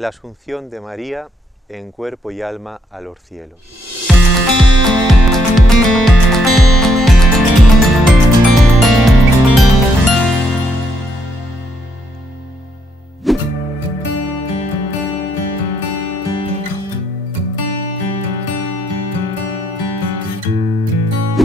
la asunción de María en cuerpo y alma a los cielos.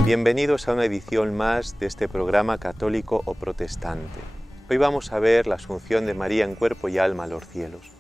Bienvenidos a una edición más de este programa católico o protestante. Hoy vamos a ver la asunción de María en cuerpo y alma a los cielos.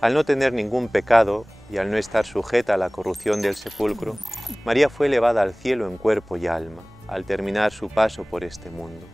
Al no tener ningún pecado y al no estar sujeta a la corrupción del sepulcro, María fue elevada al cielo en cuerpo y alma, al terminar su paso por este mundo.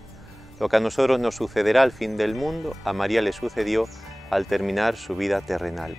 Lo que a nosotros nos sucederá al fin del mundo, a María le sucedió al terminar su vida terrenal.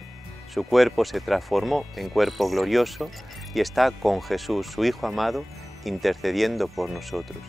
Su cuerpo se transformó en cuerpo glorioso y está con Jesús, su Hijo amado, intercediendo por nosotros.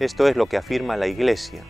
Esto es lo que afirma la Iglesia.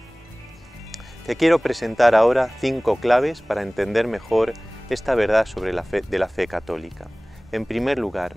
Te quiero presentar ahora cinco claves para entender mejor esta verdad sobre la fe, de la fe católica. En primer lugar,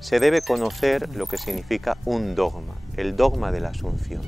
se debe conocer lo que significa un dogma, el dogma de la Asunción.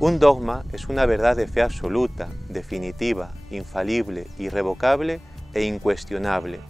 Un dogma es una verdad de fe absoluta, definitiva, infalible, irrevocable e incuestionable,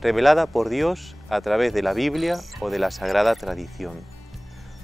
revelada por Dios a través de la Biblia o de la Sagrada Tradición.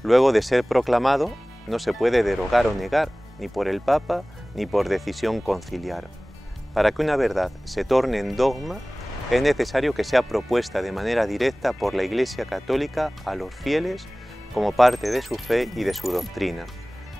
Luego de ser proclamado, no se puede derogar o negar, ni por el Papa, ni por decisión conciliar. Para que una verdad se torne en dogma, es necesario que sea propuesta de manera directa por la Iglesia Católica a los fieles como parte de su fe y de su doctrina,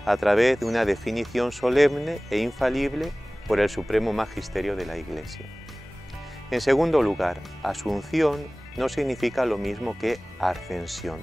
a través de una definición solemne e infalible por el Supremo Magisterio de la Iglesia. En segundo lugar, asunción no significa lo mismo que ascensión.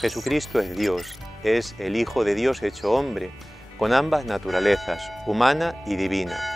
Jesucristo es Dios, es el Hijo de Dios hecho hombre, con ambas naturalezas, humana y divina.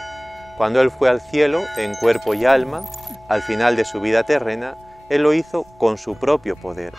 Cuando Él fue al cielo, en cuerpo y alma, al final de su vida terrena, Él lo hizo con su propio poder.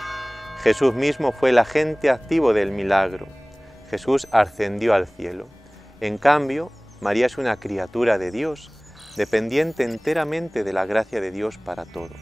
Jesús mismo fue el agente activo del milagro. Jesús ascendió al cielo. En cambio, María es una criatura de Dios, dependiente enteramente de la gracia de Dios para todo.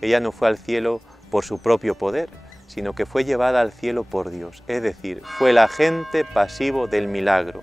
Ella no fue al cielo por su propio poder, sino que fue llevada al cielo por Dios, es decir, fue el agente pasivo del milagro.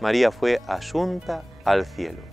María fue asunta al cielo.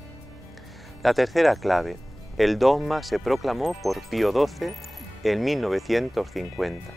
La tercera clave, el dogma se proclamó por Pío XII en 1950.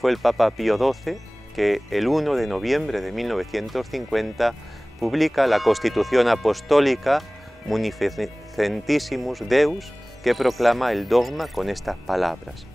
Fue el Papa Pío XII que el 1 de noviembre de 1950 publica la Constitución Apostólica Munificentissimus Deus que proclama el dogma con estas palabras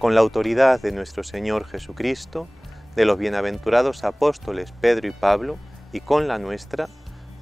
con la autoridad de nuestro Señor Jesucristo, de los bienaventurados apóstoles Pedro y Pablo, y con la nuestra,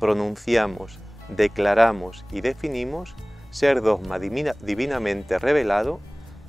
pronunciamos, declaramos y definimos ser dogma divinamente revelado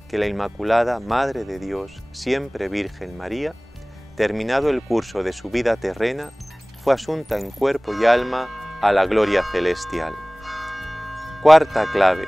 que la Inmaculada Madre de Dios, siempre Virgen María, terminado el curso de su vida terrena, fue asunta en cuerpo y alma a la gloria celestial. Cuarta clave,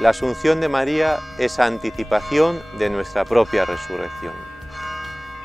la asunción de María es anticipación de nuestra propia resurrección.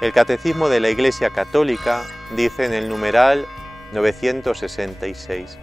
El Catecismo de la Iglesia Católica dice en el numeral 966,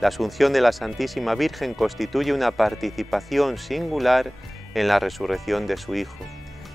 la asunción de la Santísima Virgen constituye una participación singular en la resurrección de su Hijo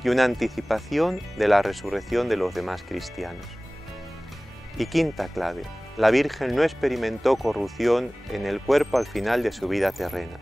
y una anticipación de la resurrección de los demás cristianos. Y quinta clave, la Virgen no experimentó corrupción en el cuerpo al final de su vida terrena.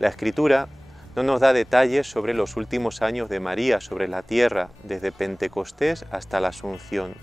La Escritura no nos da detalles sobre los últimos años de María sobre la tierra, desde Pentecostés hasta la Asunción.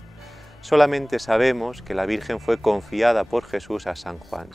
Solamente sabemos que la Virgen fue confiada por Jesús a San Juan.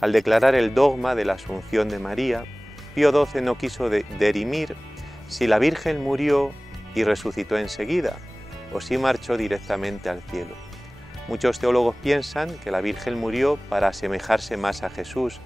Al declarar el dogma de la Asunción de María, Pío XII no quiso derimir si la Virgen murió y resucitó enseguida o si marchó directamente al cielo. Muchos teólogos piensan que la Virgen murió para asemejarse más a Jesús,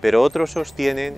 pero otros sostienen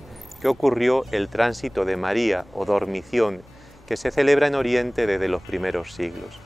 ocurrió el tránsito de María o dormición que se celebra en Oriente desde los primeros siglos.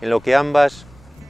En lo que ambas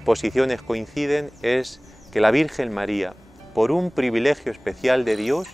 posiciones coinciden es que la Virgen María, por un privilegio especial de Dios,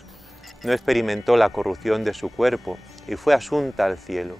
no experimentó la corrupción de su cuerpo y fue asunta al cielo,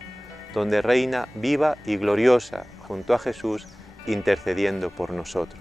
donde reina viva y gloriosa junto a Jesús intercediendo por nosotros.